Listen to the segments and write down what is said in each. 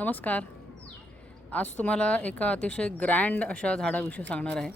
नमस्कार. आज तुम्हाला एका अतिशय ग्रँड अशा झाडाविषयी सांगणार आहे.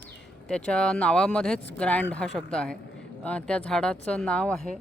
त्याच्या नावामध्येच ग्रँड हा शब्द आहे. त्या झाडाचं नाव आहे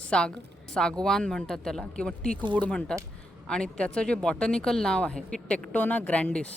साग. सागवान म्हणतात त्याला किंवा टीकवूड म्हणतात. आणि त्याचं जे बॉटनिकल नाव आहे की टेक्टोना ग्रँडिस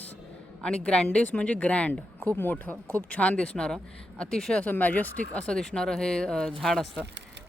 आणि ग्रँडिस म्हणजे ग्रँड खूप मोठं खूप छान दिसणारं. अतिशय असं मॅजेस्टिक असं दिसणारं हे झाड असतं.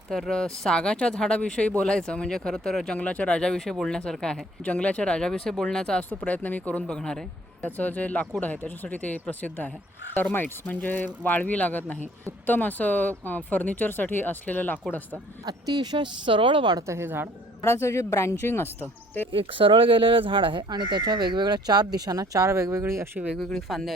तर सागाच्या झाडाविषयी बोलायचं म्हणजे खरं तर जंगलाच्या राजाविषयी बोलण्यासारखं आहे. जंगलाच्या राजाविषयी बोलण्याचा आज तो प्रयत्न मी करून बघणार आहे. त्याचं जे लाकूड आहे त्याच्यासाठी ते प्रसिद्ध आहे. टर्माइट्स म्हणजे वाळवी लागत नाही. उत्तम असं फर्निचरसाठी असलेलं लाकूड असतं. अतिशय सरळ वाढतं हे झाड. झाडाचं जे ब्रँचिंग असतं ते एक सरळ गेलेलं झाड आहे आणि त्याच्या वेगवेगळ्या चार दिशांना चार वेगवेगळी अशी वेगवेगळी फांद्या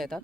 येतात.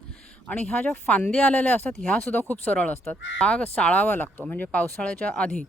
आणि ह्या ज्या फांद्या आलेल्या असतात ह्या सुद्धा खूप सरळ असतात. आग साळावा लागतो म्हणजे पावसाळ्याच्या आधी.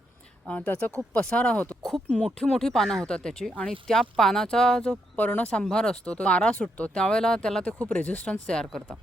त्याचा खूप पसारा होतो. खूप मोठी मोठी पानं होतात त्याची आणि त्या पानाचा जो पर्णसंभार असतो तो मारा सुटतो. त्यावेळेला त्याला ते खूप रेझिस्टन्स तयार करतं.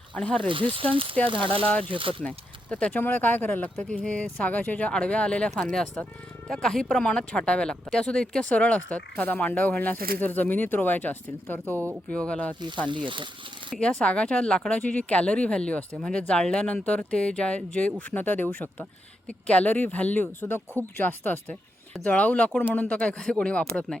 आणि हा रेझिस्टन्स त्या झाडाला झेपत नाही. तर त्याच्यामुळे काय करायला लागतं की हे सागाच्या ज्या आडव्या आलेल्या फांद्या असतात त्या काही प्रमाणात छाटाव्या लागतात. त्यासुद्धा इतक्या सरळ असतात एखादा मांडव घालण्यासाठी जर जमिनीत रोवायच्या असतील तर तो उपयोगाला ती फांदी येते. या सागाच्या लाकडाची जी कॅलरी व्हॅल्यू असते म्हणजे जाळल्यानंतर ते ज्या जे उष्णता देऊ शकतं ती कॅलरी व्हॅल्यूसुद्धा खूप जास्त असते. जळाऊ लाकूड म्हणून तर काय कधी कोणी वापरत नाही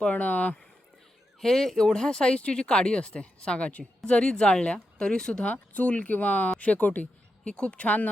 पण हे एवढ्या साईजची जी काडी असते सागाची जरी जाळल्या तरीसुद्धा चूल किंवा शेकोटी ही खूप छान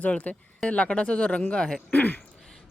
जळते. लाकडाचा जो रंग आहे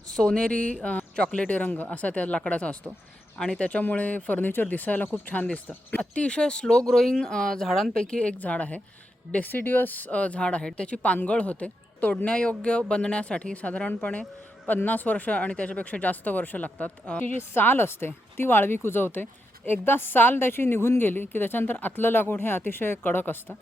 सोनेरी चॉकलेटी रंग असा त्या लाकडाचा असतो. आणि त्याच्यामुळे फर्निचर दिसायला खूप छान दिसतं. अतिशय स्लो ग्रोईंग झाडांपैकी एक झाड आहे. डेसिडियस झाड आहे. त्याची पानगळ होते. तोडण्यायोग्य बनण्यासाठी साधारणपणे पन्नास वर्ष आणि त्याच्यापेक्षा जास्त वर्ष लागतात. ती जी साल असते ती वाळवी कुजवते. एकदा साल त्याची निघून गेली की त्याच्यानंतर आतलं लाकूड हे अतिशय कडक असतं.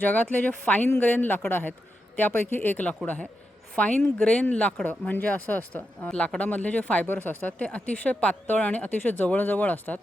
जगातले जे फाईन ग्रेन लाकडं आहेत त्यापैकी एक लाकूड आहे. फाईन ग्रेन लाकडं म्हणजे असं असतं लाकडामधले जे फायबर्स असतात ते अतिशय पातळ आणि अतिशय जवळजवळ असतात.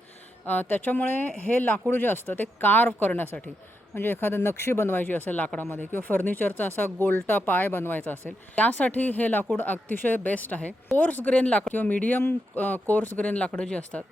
त्याच्यामुळे हे लाकूड जे असतं ते कार्व करण्यासाठी म्हणजे एखादं नक्षी बनवायची असेल लाकडामध्ये किंवा फर्निचरचा असा गोलटा पाय बनवायचा असेल त्यासाठी हे लाकूड अतिशय बेस्ट आहे. कोर्स ग्रेन लाकूड किंवा मीडियम कोर्स ग्रेन लाकडं जी असतात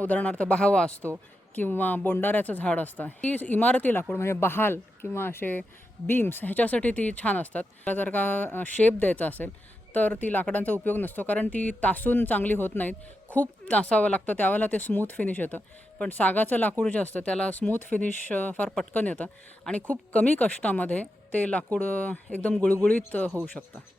उदाहरणार्थ बहावा असतो किंवा बोंडाऱ्याचं झाड असतं. ही इमारती लाकूड म्हणजे बहाल किंवा असे बीम्स ह्याच्यासाठी ती छान असतात. त्याला जर का शेप द्यायचा असेल तर ती लाकडांचा उपयोग नसतो. कारण ती तासून चांगली होत नाहीत. खूप तासावं लागतं त्यावेळेला ते स्मूथ फिनिश येतं. पण सागाचं लाकूड जे असतं त्याला स्मूथ फिनिश फार पटकन येतं. आणि खूप कमी कष्टामध्ये ते लाकूड एकदम गुळगुळीत होऊ शकतं.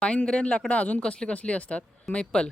पाईन ग्रेन लाकडं अजून कसली कसली असतात? मैपल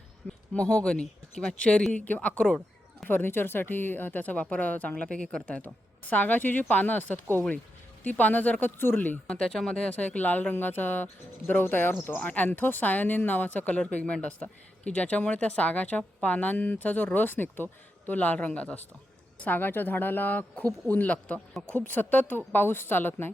महोगनी किंवा चेरी किंवा अक्रोड. फर्निचरसाठी त्याचा वापर चांगल्यापैकी करता येतो. सागाची जी पानं असतात कोवळी ती पानं जर का चुरली मग त्याच्यामध्ये असा एक लाल रंगाचा द्रव तयार होतो. आणि अँथोसायनिन नावाचा कलर पिगमेंट असतं की ज्याच्यामुळे त्या सागाच्या पानांचा जो रस निघतो तो लाल रंगाचा असतो. सागाच्या झाडाला खूप ऊन लागतं. खूप सतत पाऊस चालत नाही.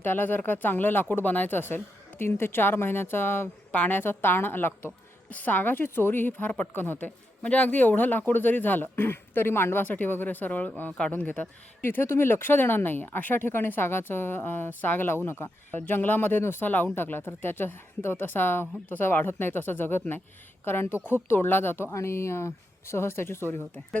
त्याला जर का चांगलं लाकूड बनायचं असेल तीन ते चार महिन्याचा पाण्याचा ताण लागतो. सागाची चोरी ही फार पटकन होते. म्हणजे अगदी एवढं लाकूड जरी झालं तरी मांडवासाठी वगैरे सरळ काढून घेतात. तिथे तुम्ही लक्ष देणार नाही अशा ठिकाणी सागाचं साग लावू नका. जंगलामध्ये नुसता लावून टाकला तर त्याच्या तो तसा तसा वाढत नाही तसा जगत नाही. कारण तो खूप तोडला जातो आणि सहज त्याची चोरी होते. ते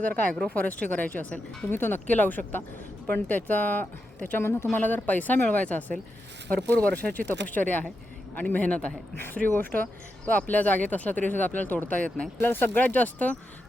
जर का ॲग्रो फॉरेस्ट्री करायची असेल तुम्ही तो नक्की लावू शकता. पण त्याचा त्याच्यामधनं तुम्हाला जर पैसा मिळवायचा असेल भरपूर वर्षाची तपश्चर्या आहे. आणि मेहनत आहे. दुसरी गोष्ट तो आपल्या जागेत असला तरी सुद्धा आपल्याला तोडता येत नाही. आपल्याला सगळ्यात जास्त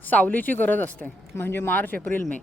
सावलीची गरज असते म्हणजे मार्च एप्रिल मे.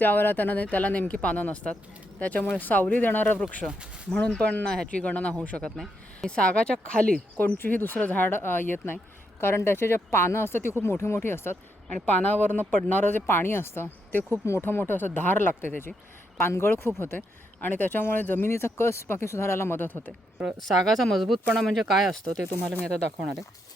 त्यावेळेला त्यांना त्याला नेमकी पानं नसतात. त्याच्यामुळे सावली देणारा वृक्ष म्हणून पण ह्याची गणना होऊ शकत नाही. सागाच्या खाली कोणचीही दुसरं झाड येत नाही. कारण त्याचे जे पानं असतात ती खूप मोठी मोठी असतात. आणि पानावरनं पडणारं जे पाणी असतं ते खूप मोठं मोठं असं धार लागते त्याची. पानगळ खूप होते. आणि त्याच्यामुळे जमिनीचा कस बाकी सुधारायला मदत होते. तर सागाचा मजबूतपणा म्हणजे काय असतं ते तुम्हाला मी आता दाखवणार आहे.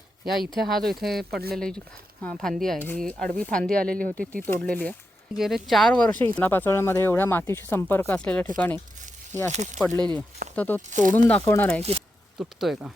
या इथे हा जो इथे पडलेली जी फांदी आहे ही आडवी फांदी आलेली होती ती तोडलेली आहे. गेले चार वर्ष इथला पाचोळ्यामध्ये एवढ्या मातीशी संपर्क असलेल्या ठिकाणी ही अशीच पडलेली आहे. तर तो तोडून दाखवणार आहे की तुटतो आहे का?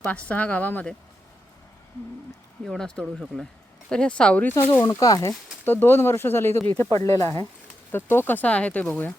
पाच सहा गावामध्ये एवढाच तोडू शकलो आहे तर ह्या सावरीचा जो ओणका आहे तो दोन वर्ष झाली तो जिथे पडलेला आहे. तर तो कसा आहे ते बघूया.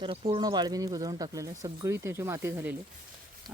तर पूर्ण वाळवीने गुजळून टाकलेलं आहे. सगळी त्याची माती झालेली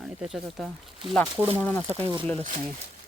आणि त्याच्यात आता लाकूड म्हणून असं काही उरलेलंच नाही आहे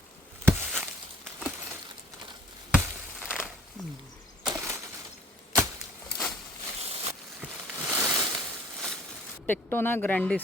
टेक्टोना ग्रँडिस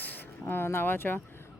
नावाच्या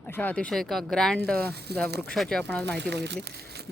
अशा अतिशय एका ग्रँड ज्या वृक्षाची आपण आज माहिती बघितली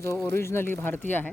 जो ओरिजिनली भारतीय आहे.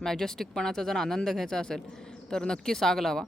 मॅजेस्टिकपणाचा जर आनंद घ्यायचा असेल तर नक्की साग लावा.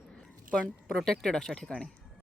पण प्रोटेक्टेड अशा ठिकाणी.